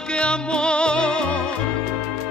que amor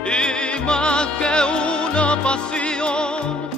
y más que una pasión.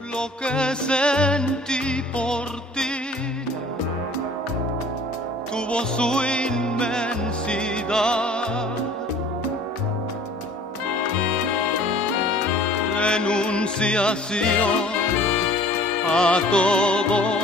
Lo que sentí por ti tuvo su inmensidad. Renunciación a todo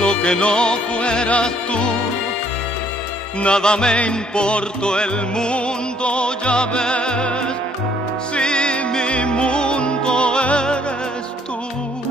lo que no fueras tú Nada me importó el mundo, ya ves, si mi mundo eres tú.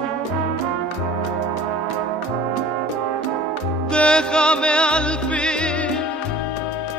Déjame al fin,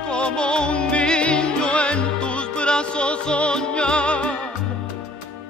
como un niño en tus brazos soñar,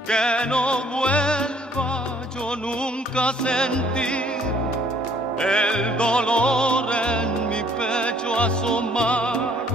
que no vuelva yo nunca a sentir el dolor en mi asomar.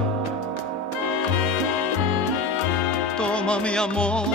Toma mi amor,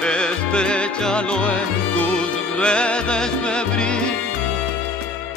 estrechalo en tus redes febril.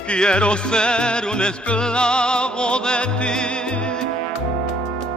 Quiero ser un esclavo de ti,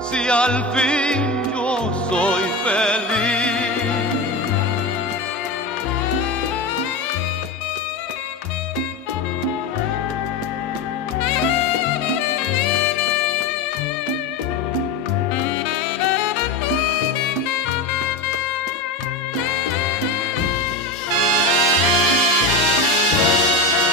si al fin yo soy feliz.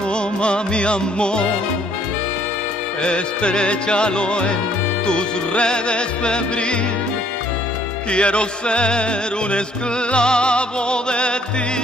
Toma mi amor, estrechalo en tus redes febril. Quiero ser un esclavo de ti,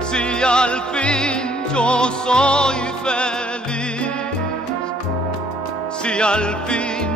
si al fin yo soy feliz, si al fin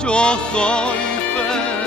yo soy feliz.